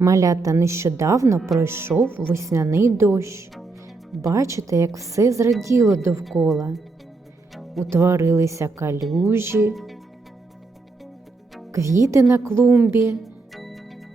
Малята нещодавно пройшов весняний дощ. Бачите, як все зраділо довкола. Утворилися калюжі, квіти на клумбі,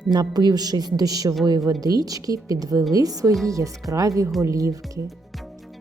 напившись дощової водички, підвели свої яскраві голівки.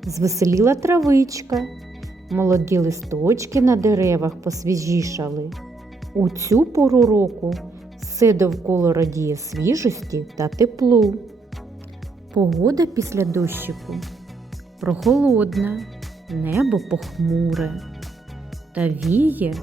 Звеселіла травичка, молоді листочки на деревах посвіжішали. У цю пору року все довкола радіє свіжості та теплу. Погода після дощику прохолодна, небо похмуре та віє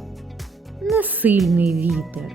несильний вітер.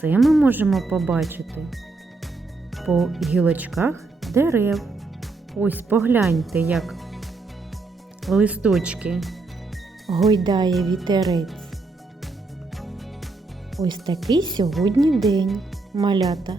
Це ми можемо побачити по гілочках дерев. Ось погляньте, як листочки гойдає вітерець. Ось такий сьогодні день, малята.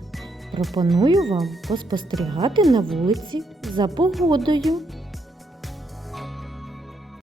Пропоную вам поспостерігати на вулиці за погодою.